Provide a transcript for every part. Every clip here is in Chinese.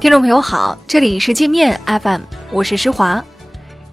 听众朋友好，这里是界面 FM，我是施华。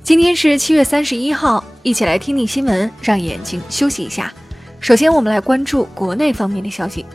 今天是七月三十一号，一起来听听新闻，让眼睛休息一下。首先，我们来关注国内方面的消息。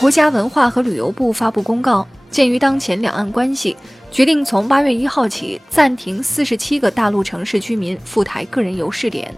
国家文化和旅游部发布公告，鉴于当前两岸关系，决定从八月一号起暂停四十七个大陆城市居民赴台个人游试点。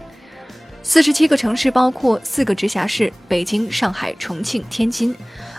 四十七个城市包括四个直辖市：北京、上海、重庆、天津；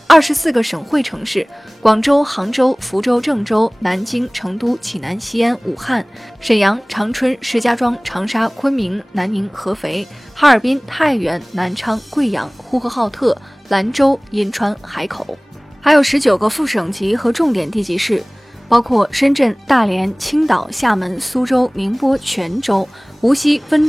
二十四个省会城市：广州、杭州、福州、郑州、南京、成都、济南、西安、武汉、沈阳、长春、石家庄、长沙、昆明、南宁、合肥、哈尔滨、太原、南昌、贵阳、呼和浩特、兰州、银川、海口，还有十九个副省级和重点地级市。包括深圳、大连、青岛、厦门、苏州、宁波、泉州、无锡、温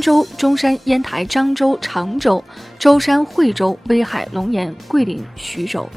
州、中山、烟台、漳州、常州、舟山、惠州、威海、龙岩、桂林、徐州。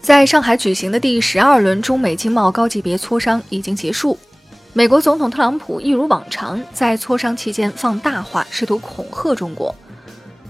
在上海举行的第十二轮中美经贸高级别磋商已经结束，美国总统特朗普一如往常在磋商期间放大话，试图恐吓中国。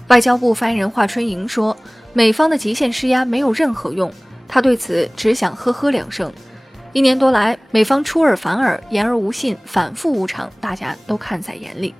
外交部发言人华春莹说。美方的极限施压没有任何用，他对此只想呵呵两声。一年多来，美方出尔反尔，言而无信，反复无常，大家都看在眼里。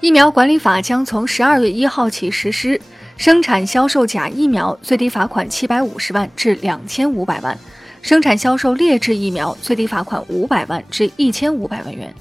疫苗管理法将从十二月一号起实施，生产销售假疫苗最低罚款七百五十万至两千五百万，生产销售劣质疫苗最低罚款五百万至一千五百万元。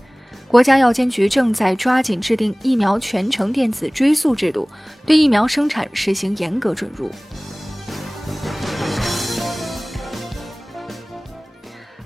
国家药监局正在抓紧制定疫苗全程电子追溯制度，对疫苗生产实行严格准入。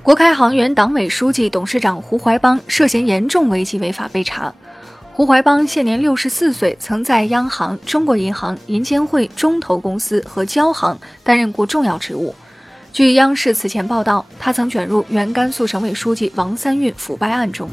国开行原党委书记、董事长胡怀邦涉嫌严重违纪违法被查。胡怀邦现年六十四岁，曾在央行、中国银行、银监会、中投公司和交行担任过重要职务。据央视此前报道，他曾卷入原甘肃省委书记王三运腐败案中。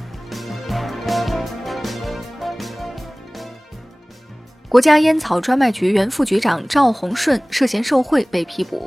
国家烟草专卖局原副局长赵洪顺涉嫌受贿被批捕。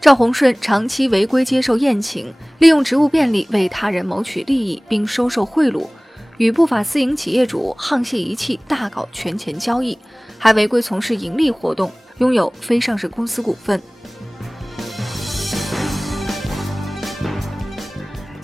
赵洪顺长期违规接受宴请，利用职务便利为他人谋取利益，并收受贿赂，与不法私营企业主沆瀣一气，大搞权钱交易，还违规从事盈利活动，拥有非上市公司股份。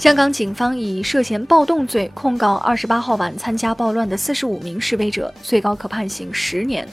香港警方以涉嫌暴动罪控告二十八号晚参加暴乱的四十五名示威者，最高可判刑十年。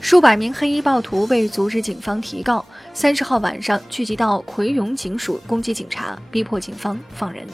数百名黑衣暴徒为阻止警方提告，三十号晚上聚集到葵涌警署攻击警察，逼迫警方放人。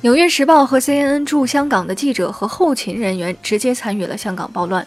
纽约时报和 CNN 驻香港的记者和后勤人员直接参与了香港暴乱。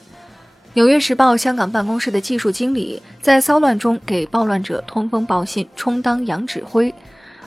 纽约时报香港办公室的技术经理在骚乱中给暴乱者通风报信，充当洋指挥，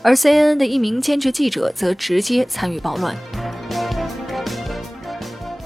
而 CNN 的一名兼职记者则直接参与暴乱。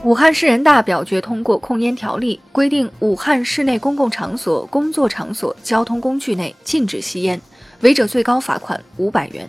武汉市人大表决通过控烟条例，规定武汉市内公共场所、工作场所、交通工具内禁止吸烟，违者最高罚款五百元。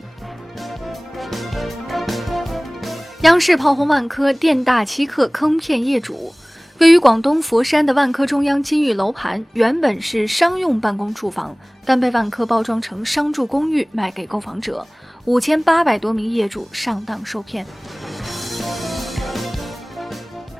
央视炮轰万科店大欺客，坑骗业主。位于广东佛山的万科中央金域楼盘原本是商用办公住房，但被万科包装成商住公寓卖给购房者，五千八百多名业主上当受骗。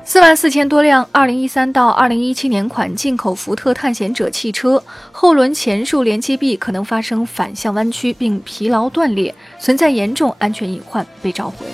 四万四千多辆二零一三到二零一七年款进口福特探险者汽车后轮前束连接臂可能发生反向弯曲并疲劳断裂，存在严重安全隐患，被召回。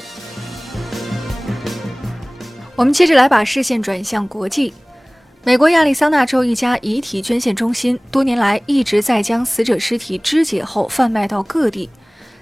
我们接着来把视线转向国际。美国亚利桑那州一家遗体捐献中心多年来一直在将死者尸体肢解后贩卖到各地。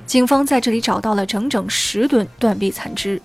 警方在这里找到了整整十吨断臂残肢。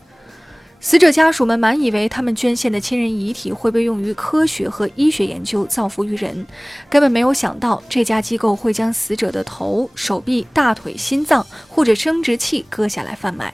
死者家属们满以为他们捐献的亲人遗体会被用于科学和医学研究，造福于人，根本没有想到这家机构会将死者的头、手臂、大腿、心脏或者生殖器割下来贩卖。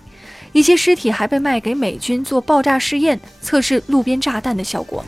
一些尸体还被卖给美军做爆炸试验，测试路边炸弹的效果。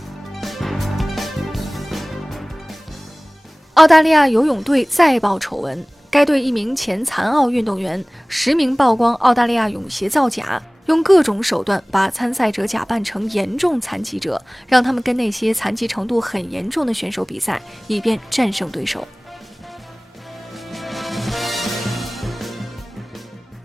澳大利亚游泳队再爆丑闻，该队一名前残奥运动员实名曝光澳大利亚泳鞋造假，用各种手段把参赛者假扮成严重残疾者，让他们跟那些残疾程度很严重的选手比赛，以便战胜对手。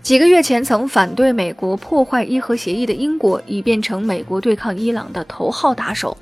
几个月前曾反对美国破坏伊核协议的英国，已变成美国对抗伊朗的头号打手。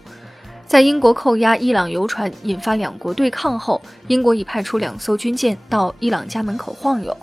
在英国扣押伊朗游船，引发两国对抗后，英国已派出两艘军舰到伊朗家门口晃悠。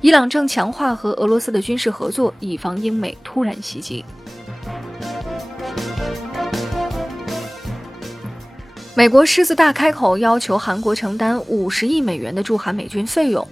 伊朗正强化和俄罗斯的军事合作，以防英美突然袭击。美国狮子大开口，要求韩国承担五十亿美元的驻韩美军费用。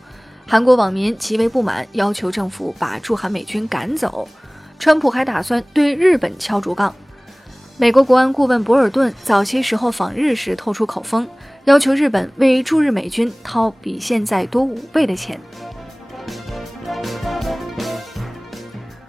韩国网民极为不满，要求政府把驻韩美军赶走。川普还打算对日本敲竹杠。美国国安顾问博尔顿早些时候访日时透出口风，要求日本为驻日美军掏比现在多五倍的钱。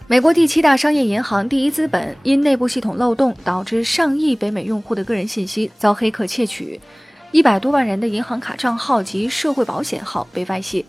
美国第七大商业银行第一资本因内部系统漏洞，导致上亿北美用户的个人信息遭黑客窃取，一百多万人的银行卡账号及社会保险号被外泄。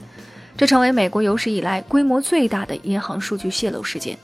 这成为美国有史以来规模最大的银行数据泄露事件。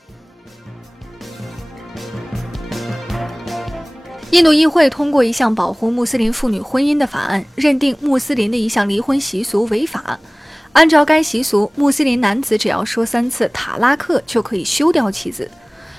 印度议会通过一项保护穆斯林妇女婚姻的法案，认定穆斯林的一项离婚习俗违法。按照该习俗，穆斯林男子只要说三次塔拉克就可以休掉妻子。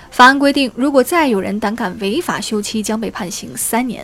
法案规定，如果再有人胆敢违法休妻，将被判刑三年。